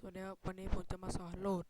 สวัสดีครับวันนี้ผมจะมาสอนโหลด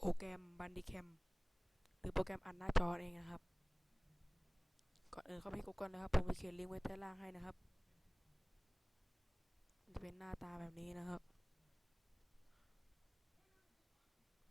โปรแกรม Bandicam หรือโปรแกรมอัดหน้าจอเองนะครับ ก่อนอื่นเข้าไปที่ Google นะครับ ผมจะเขียนลิงก์ไว้ใต้ล่างให้นะครับจะเป็นหน้าตาแบบนี้นะครับ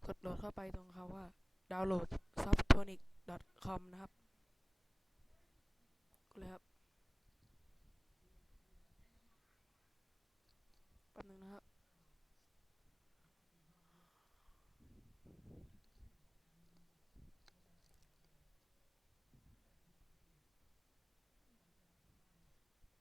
กดโหลดเข้าไปตรงคำว่า download softonic.com นะครับกดเลยครับแป๊บนึงนะครับ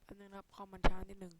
แป๊บนึงนะครับคอมมันช้านิดหนึ่ง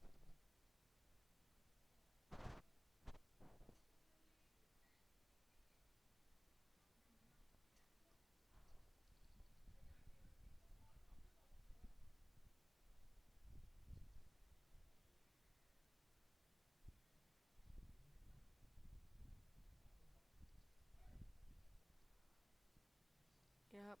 นี่นะครับ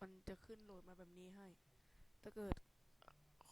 มันจะขึ้นโหลดมาแบบนี้ให้ ถ้าเกิด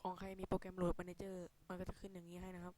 ของใครมีโปรแกรมโหลด m ม n นเจอร์มันก็จะขึ้นอย่างนี้ให้นะครับ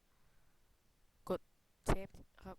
กดเซฟครับ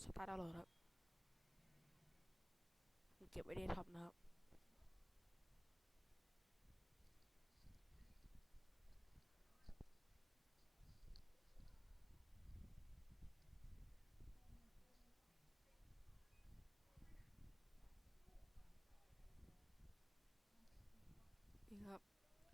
สตาร์ทดาวน์โหลดครับผมเก็บไว้ในท็อปนะครับ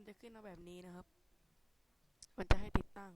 มันจะขึ้นมาแบบนี้นะครับ มันจะให้ติดตั้ง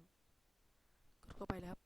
กดเข้าไปแล้วครับ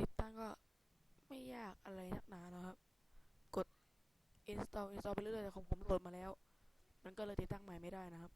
ติดตั้งก็ไม่ยากอะไรนักหนานะครับ กด install install ไปเรื่อยๆแต่ของผมโหลดมาแล้ว มันก็เลยติดตั้งใหม่ไม่ได้นะครับ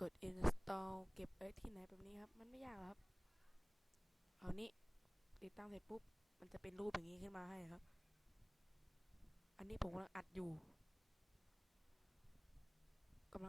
กด install เก็บไว้ที่ไหนแบบนี้ครับ มันไม่ยากครับ เอานี้ติดตั้งเสร็จปุ๊บ มันจะเป็นรูปอย่างนี้ขึ้นมาให้ครับ อันนี้ผมกำลังอัดอยู่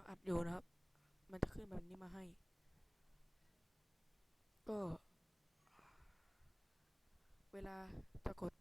อัดอยู่นะครับ มันจะขึ้นแบบนี้มาให้ ก็ เวลาจะกด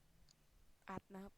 อัดนะครับ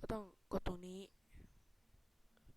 ก็ต้องกดตรงนี้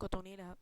กดตรงนี้นะครับ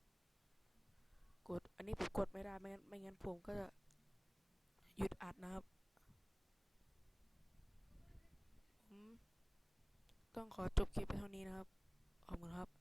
กด อันนี้ผมกดไม่ได้ ไม่งั้นไม่งั้นผมก็จะหยุดอัดนะครับผมต้องขอจบคลิปไปเท่านี้นะครับ ขอบคุณครับ